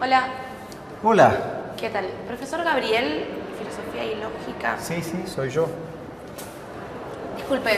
Hola, Hola. ¿qué tal? Profesor Gabriel, Filosofía y Lógica. Sí, sí, soy yo. Disculpe,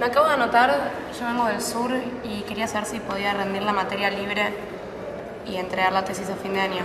me acabo de anotar, yo vengo del sur y quería saber si podía rendir la materia libre y entregar la tesis a fin de año.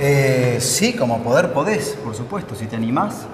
Eh, sí, como poder podés, por supuesto, si te animás.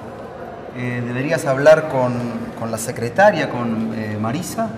Eh, deberías hablar con, con la secretaria, con eh, Marisa,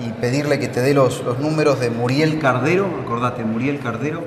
y pedirle que te dé los, los números de Muriel Cardero. Acordate, Muriel Cardero.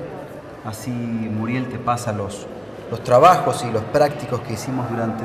Así Muriel te pasa los, los trabajos y los prácticos que hicimos durante,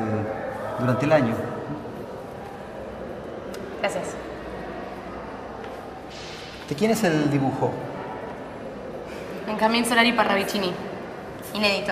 durante el año. Gracias. ¿De quién es el dibujo? Benjamín Solari Parravicini. Inédito.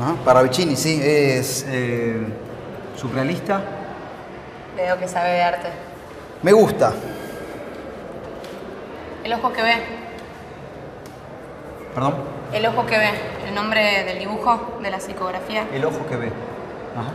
Ajá, Parravicini, sí, es eh, surrealista. Veo que sabe de arte. Me gusta. El ojo que ve. Perdón. El ojo que ve. El nombre del dibujo, de la psicografía. El ojo que ve. Ajá.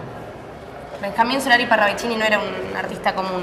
Benjamín Solari Parravicini no era un artista común.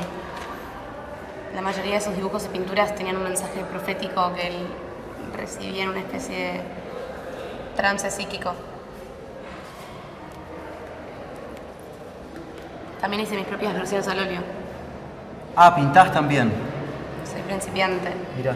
La mayoría de sus dibujos y pinturas tenían un mensaje profético que él recibía en una especie de trance psíquico. También hice mis propias versiones al óleo. Ah, pintás también. Soy principiante. Mira.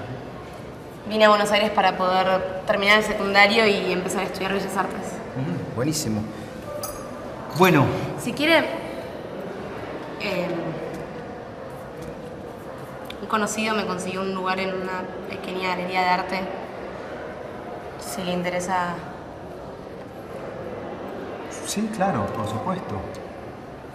Vine a Buenos Aires para poder terminar el secundario y empezar a estudiar Bellas Artes. buenísimo. Bueno, Si quiere, eh, un conocido me consiguió un lugar en una pequeña galería de arte. Si le interesa, sí, claro, por supuesto.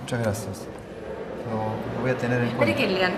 Muchas gracias. Lo, lo voy a tener en espere cuenta. que lean.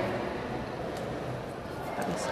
Permiso.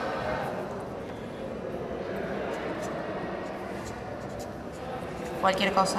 Cualquier cosa.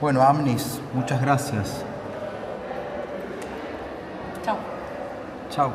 Bueno, Amnis, muchas gracias. Chao. Chao.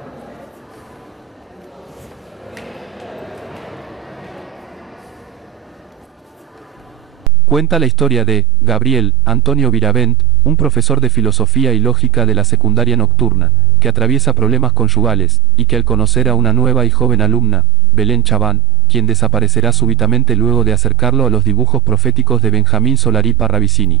Cuenta la historia de Gabriel Antonio Viravent, un profesor de filosofía y lógica de la secundaria nocturna, que atraviesa problemas conyugales, y que al conocer a una nueva y joven alumna, Belén Chaván, quien desaparecerá súbitamente luego de acercarlo a los dibujos proféticos de Benjamín Solari Parravicini.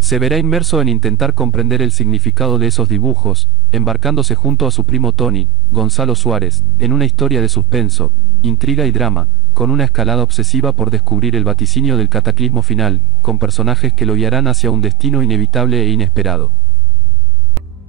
Se verá inmerso en intentar comprender el significado de esos dibujos, embarcándose junto a su primo Tony, Gonzalo Suárez, en una historia de suspenso, intriga y drama, con una escalada obsesiva por descubrir el vaticinio del cataclismo final, con personajes que lo guiarán hacia un destino inevitable e inesperado.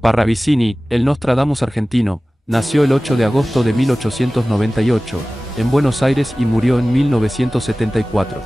Parravicini, el Nostradamus argentino, nació el 8 de agosto de 1898, en Buenos Aires y murió en 1974.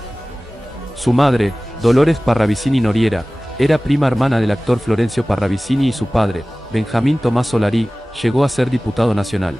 Su madre, Dolores Parravicini Noriera, era prima hermana del actor Florencio Parravicini y su padre, Benjamín Tomás Solari, llegó a ser diputado nacional.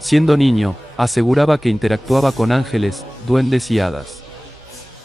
Siendo niño, aseguraba que interactuaba con ángeles, duendes y hadas.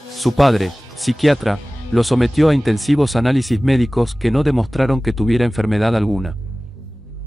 Su padre, psiquiatra, lo sometió a intensivos análisis médicos que no demostraron que tuviera enfermedad alguna.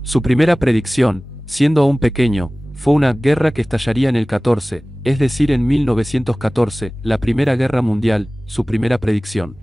Su primera predicción, siendo aún pequeño, fue una guerra que estallaría en el 14, es decir, en 1914, la Primera Guerra Mundial, su primera predicción.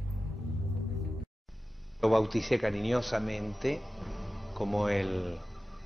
Lo bauticé cariñosamente como el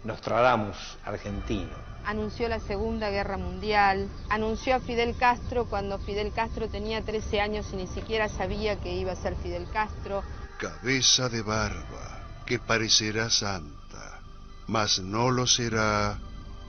Nostradamus argentino. anunció la Segunda Guerra Mundial, anunció a Fidel Castro cuando Fidel Castro tenía 13 años y ni siquiera sabía que iba a ser Fidel Castro. Cabeza de barba, que parecerá santa, mas no lo será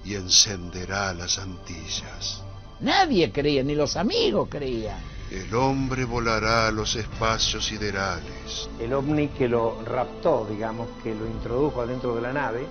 y encenderá las Antillas. Nadie creía, ni los amigos creían. El hombre volará a los espacios siderales. El ovni que lo raptó, digamos, que lo introdujo adentro de la nave,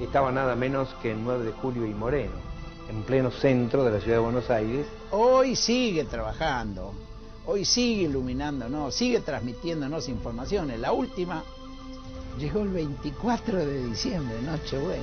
estaba nada menos que en 9 de julio y Moreno, en pleno centro de la ciudad de Buenos Aires. Hoy sigue trabajando, hoy sigue iluminándonos, sigue transmitiéndonos informaciones. La última llegó el 24 de diciembre, Nochebuena.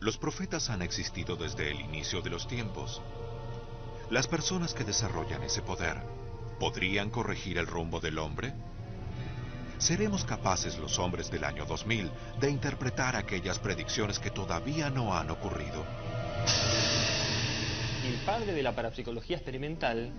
Los profetas han existido desde el inicio de los tiempos. Las personas que desarrollan ese poder, ¿podrían corregir el rumbo del hombre? ¿Seremos capaces los hombres del año 2000 de interpretar aquellas predicciones que todavía no han ocurrido? El padre de la parapsicología experimental,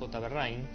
J. Berrain,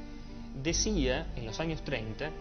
decía en los años 30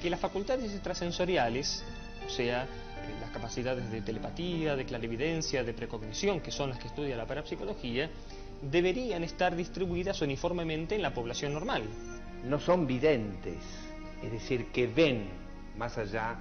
que las facultades extrasensoriales, o sea, las capacidades de telepatía, de clarividencia, de precognición, que son las que estudia la parapsicología, deberían estar distribuidas uniformemente en la población normal. No son videntes, es decir, que ven más allá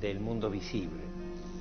del mundo visible.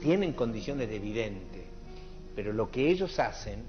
Tienen condiciones de vidente, pero lo que ellos hacen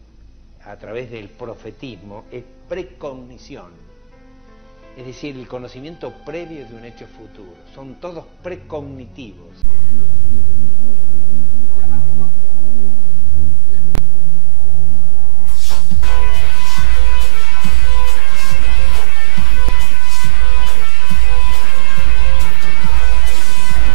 a través del profetismo es precognición, es decir, el conocimiento previo de un hecho futuro. Son todos precognitivos.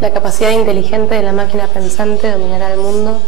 La capacidad inteligente de la máquina pensante dominará el mundo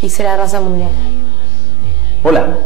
y será raza mundial. Hola.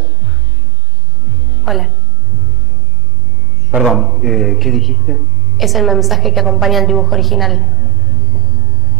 Hola. Perdón, eh, ¿qué dijiste? Es el mensaje que acompaña el dibujo original.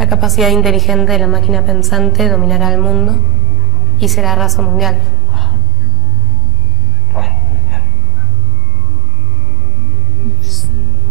La capacidad inteligente de la máquina pensante dominará el mundo y será raza mundial.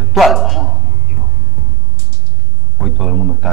Actual,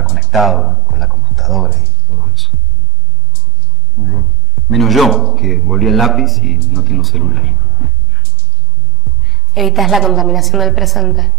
conectado con la computadora y todo eso. Menos yo, que volví el lápiz y no tengo celular. Evitas la contaminación del presente.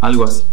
Algo así.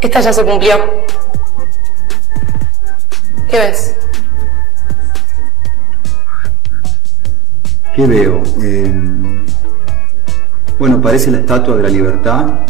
Esta ya se cumplió. ¿Qué ves? ¿Qué veo? Eh, bueno, parece la estatua de la libertad,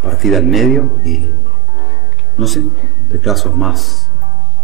partida en medio y, no sé, de trazos más,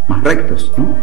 más rectos, ¿no?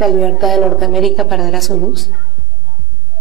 La libertad de Norteamérica perderá su luz.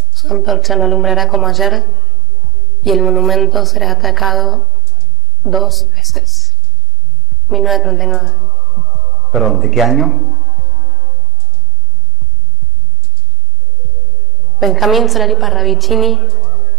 Su antorcha no alumbrará como ayer y el monumento será atacado dos veces. 1939. Perdón, ¿de qué año? Benjamín Solari Parravicini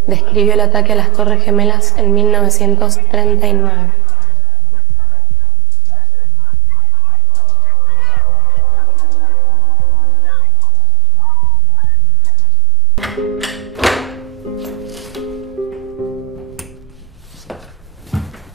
describió el ataque a las Torres Gemelas en 1939.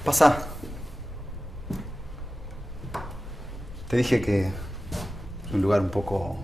Pasa. Te dije que es un lugar un poco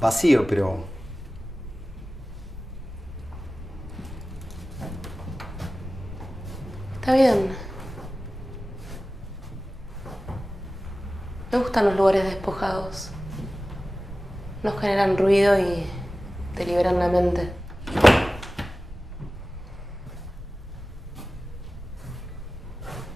vacío, pero Está bien. Me gustan los lugares despojados. No generan ruido y te liberan la mente.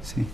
sí.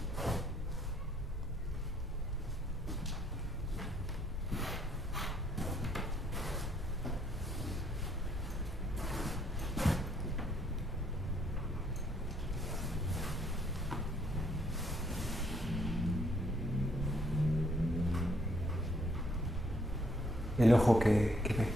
El ojo que, que ve.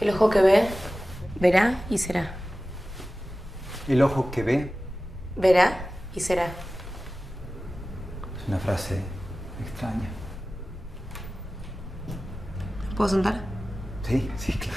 El ojo que ve, verá y será. El ojo que ve Verá y será. es una frase extraña. ¿Puedo sentar? Sí, sí, claro.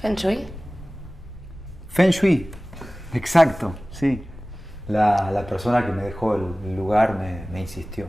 Feng Shui. Feng Shui, exacto, sí. La, la persona que me dejó el lugar me, me insistió.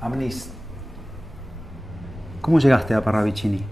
Amnis, ¿cómo llegaste a Parravicini?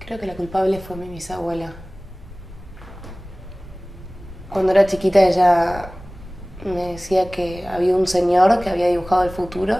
Creo que la culpable fue mi bisabuela. Cuando era chiquita ella me decía que había un señor que había dibujado el futuro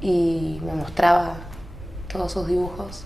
y me mostraba todos sus dibujos.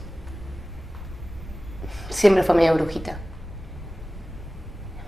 Siempre fue media brujita.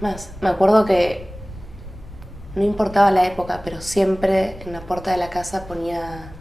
Más, me acuerdo que no importaba la época, pero siempre en la puerta de la casa ponía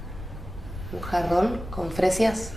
un jarrón con fresias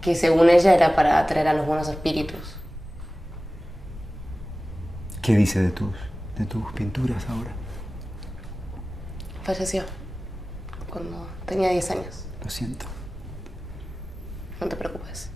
que según ella era para atraer a los buenos espíritus. ¿Qué dice de tus, de tus pinturas ahora? Falleció cuando tenía 10 años. Lo siento. No te preocupes.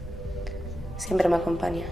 Siempre me acompaña.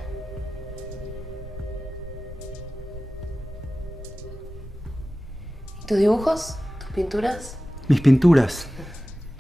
¿Y tus dibujos? ¿Tus pinturas? Mis pinturas.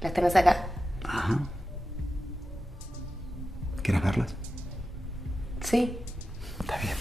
¿Las tenés acá? Ajá. ¿Quieres verlas? Sí. Está bien.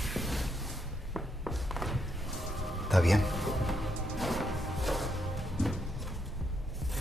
Está bien.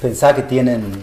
Pensá que tienen,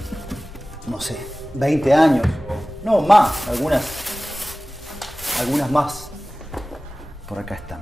no sé, 20 años. No, más. Algunas. Algunas más. Por acá están.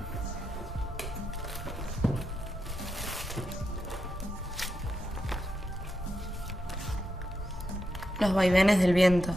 Los vaivenes del viento.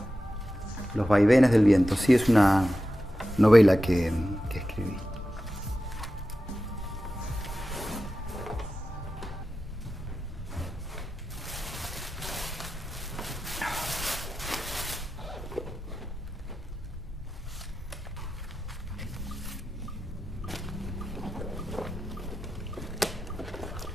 Los vaivenes del viento. Sí, es una novela que,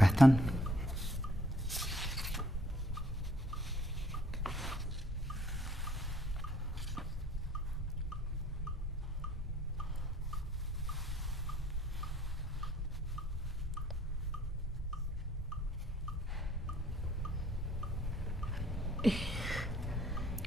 Acá están.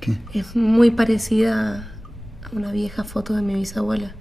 ¿Qué? Es muy parecida a una vieja foto de mi bisabuela.